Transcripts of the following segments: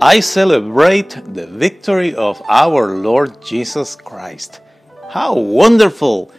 I celebrate the victory of our Lord Jesus Christ. How wonderful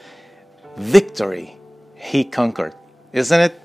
victory he conquered, isn't it?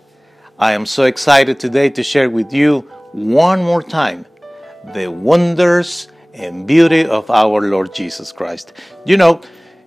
I am so excited today to share with you one more time the wonders and beauty of our Lord Jesus Christ. You know,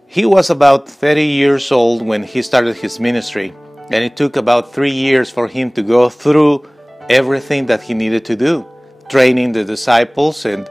he was about 30 years old when he started his ministry, and it took about three years for him to go through everything that he needed to do training the disciples and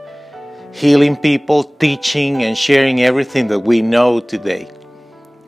healing people, teaching and sharing everything that we know today.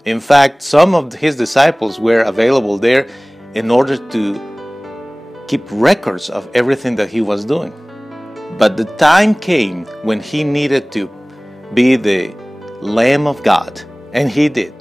In fact, some of his disciples were available there in order to keep records of everything that he was doing. But the time came when he needed to be the Lamb of God, and he did.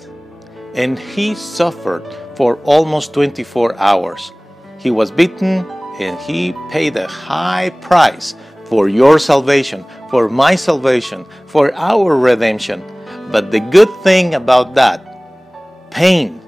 And he suffered for almost 24 hours. He was beaten and he paid a high price for your salvation, for my salvation, for our redemption. But the good thing about that pain,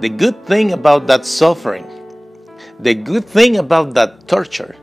the good thing about that suffering, the good thing about that torture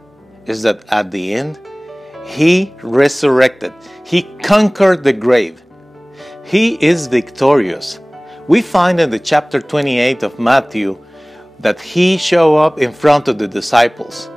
is that at the end, he resurrected. He conquered the grave. He is victorious. We find in the chapter 28 of Matthew that he showed up in front of the disciples.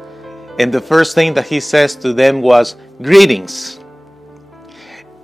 And the first thing that he says to them was, Greetings.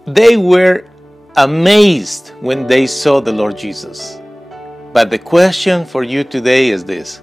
They were amazed when they saw the Lord Jesus. But the question for you today is this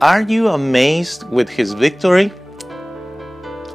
Are you amazed with his victory?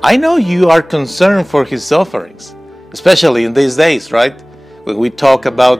I know you are concerned for his sufferings, especially in these days, right? When we talk about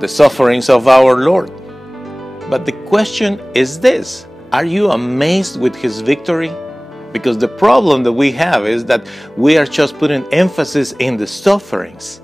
the sufferings of our Lord. But the question is this Are you amazed with his victory? Because the problem that we have is that we are just putting emphasis in the sufferings.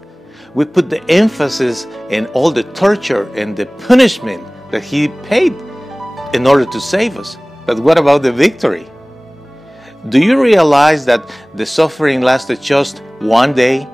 We put the emphasis in all the torture and the punishment that he paid in order to save us. But what about the victory? Do you realize that the suffering lasted just one day?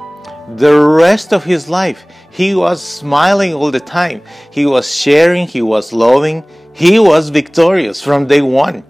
The rest of his life, he was smiling all the time. He was sharing, he was loving, he was victorious from day one.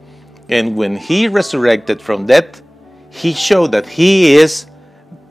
And when he resurrected from death, he showed that he is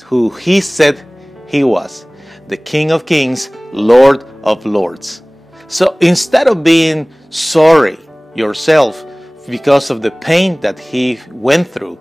who he said he was the King of Kings, Lord of Lords. So instead of being sorry yourself because of the pain that he went through.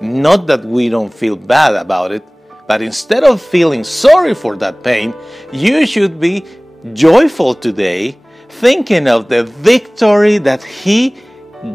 Not that we don't feel bad about it, but instead of feeling sorry for that pain, you should be joyful today, thinking of the victory that he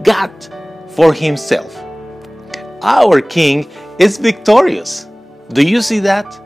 got for himself. Our King is victorious. Do you see that?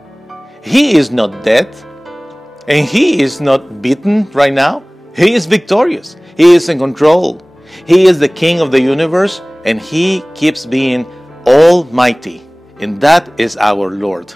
He is not dead, and he is not beaten right now. He is victorious. He is in control. He is the King of the universe and He keeps being almighty, and that is our Lord.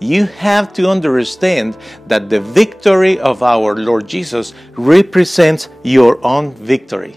You have to understand that the victory of our Lord Jesus represents your own victory.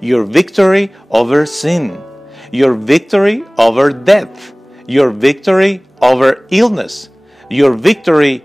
Your victory over sin, your victory over death, your victory over illness, your victory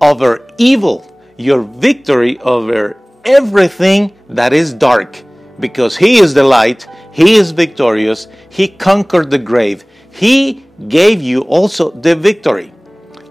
over evil, your victory over everything that is dark because He is the light, He is victorious, He conquered the grave, He gave you also the victory.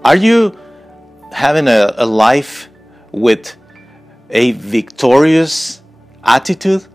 Are you having a, a life with a victorious attitude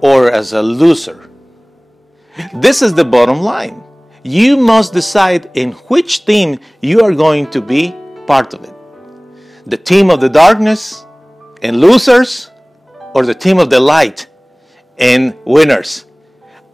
or as a loser? This is the bottom line. You must decide in which team you are going to be part of it. The team of the darkness and losers or the team of the light and winners.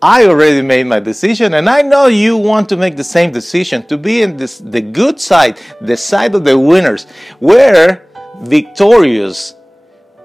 I already made my decision, and I know you want to make the same decision to be in this, the good side, the side of the winners, where victorious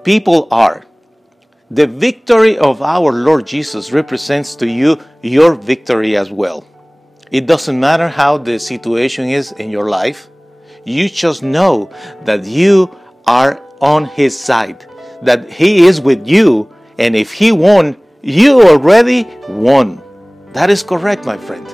people are. The victory of our Lord Jesus represents to you your victory as well. It doesn't matter how the situation is in your life, you just know that you are on His side that He is with you, and if He won, you already won. That is correct, my friend.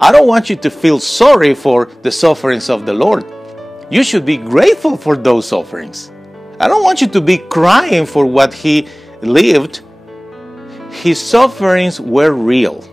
I don't want you to feel sorry for the sufferings of the Lord. You should be grateful for those sufferings. I don't want you to be crying for what He lived. His sufferings were real.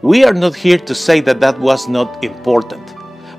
We are not here to say that that was not important,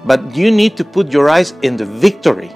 but you need to put your eyes in the victory,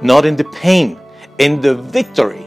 not in the pain, in the victory,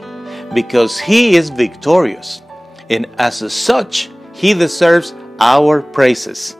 because He is victorious. And as such, He deserves our praises.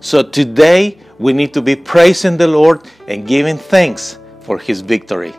So today, we need to be praising the Lord and giving thanks for His victory.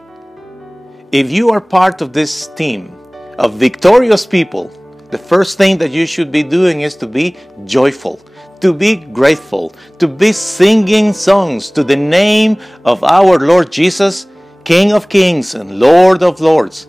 If you are part of this team of victorious people, the first thing that you should be doing is to be joyful, to be grateful, to be singing songs to the name of our Lord Jesus, King of Kings and Lord of Lords.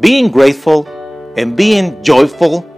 Being grateful and being joyful,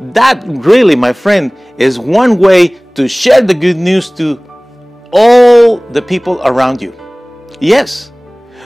that really, my friend, is one way to share the good news to all the people around you. Yes,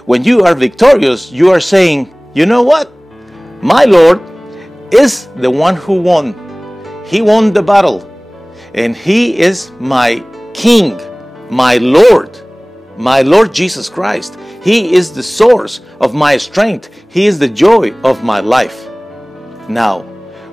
when you are victorious, you are saying, you know what? My Lord is the one who won. He won the battle. And He is my King, my Lord, my Lord Jesus Christ. He is the source of my strength. He is the joy of my life. Now,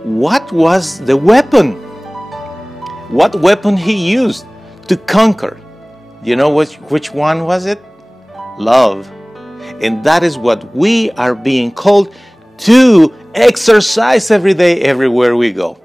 what was the weapon? What weapon He used to conquer? You know which, which one was it? Love. And that is what we are being called to exercise every day, everywhere we go.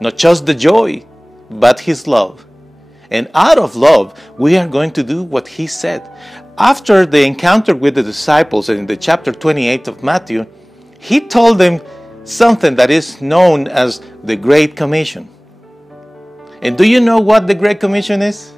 Not just the joy, but His love. And out of love, we are going to do what He said. After the encounter with the disciples in the chapter 28 of Matthew, He told them something that is known as the Great Commission. And do you know what the Great Commission is?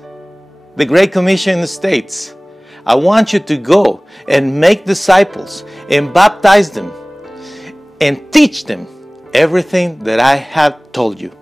The Great Commission states, I want you to go and make disciples and baptize them and teach them everything that I have told you.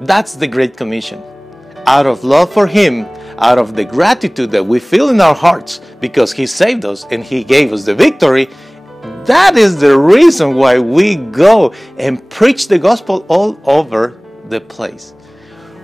That's the Great Commission. Out of love for Him, out of the gratitude that we feel in our hearts because He saved us and He gave us the victory, that is the reason why we go and preach the gospel all over the place.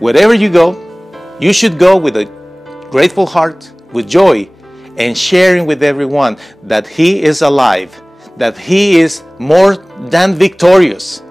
Wherever you go, you should go with a grateful heart, with joy, and sharing with everyone that He is alive that He is more than victorious.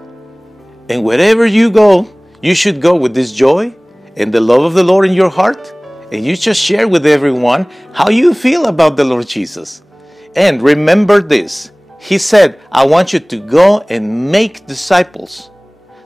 And wherever you go, you should go with this joy and the love of the Lord in your heart. And you just share with everyone how you feel about the Lord Jesus. And remember this He said, I want you to go and make disciples.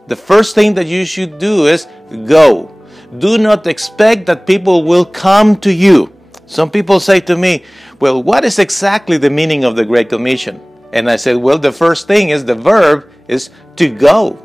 The first thing that you should do is go. Do not expect that people will come to you. Some people say to me, Well, what is exactly the meaning of the Great Commission? And I said, well, the first thing is the verb is to go.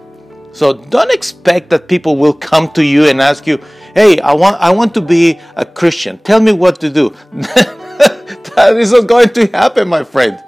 So don't expect that people will come to you and ask you, hey, I want, I want to be a Christian. Tell me what to do. that isn't going to happen, my friend.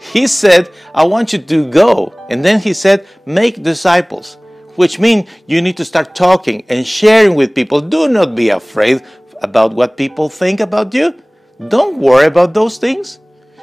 He said, I want you to go. And then he said, make disciples, which means you need to start talking and sharing with people. Do not be afraid about what people think about you. Don't worry about those things.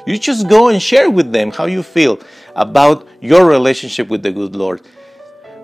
You just go and share with them how you feel about your relationship with the good Lord.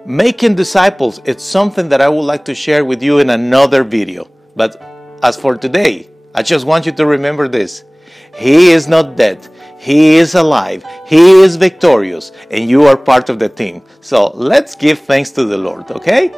Making disciples, it's something that I would like to share with you in another video. But as for today, I just want you to remember this. He is not dead. He is alive. He is victorious. And you are part of the team. So let's give thanks to the Lord, okay?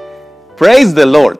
Praise the Lord.